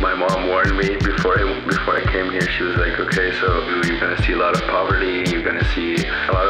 my mom warned me before I before I came here. She was like, "Okay, so you're gonna see a lot of poverty. You're gonna see a lot of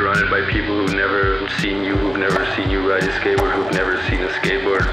surrounded by people who've never seen you, who've never seen you ride a skateboard, who've never seen a skateboard.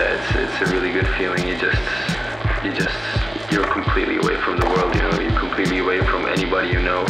It's it's a really good feeling. You just you just you're completely away from the world. You know, you're completely away from anybody you know.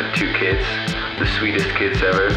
We met two kids, the sweetest kids ever.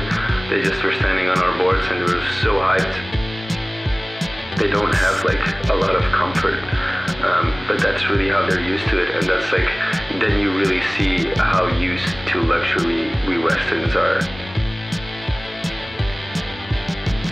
They just were standing on our boards and they were so hyped. They don't have like a lot of comfort, um, but that's really how they're used to it, and that's like then you really see how used to luxury we Westerns are.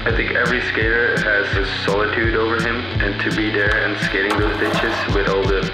I think every skater has a solitude over him, and to be there and skating those ditches with all the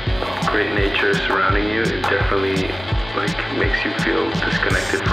great nature surrounding you, it definitely like makes you feel disconnected.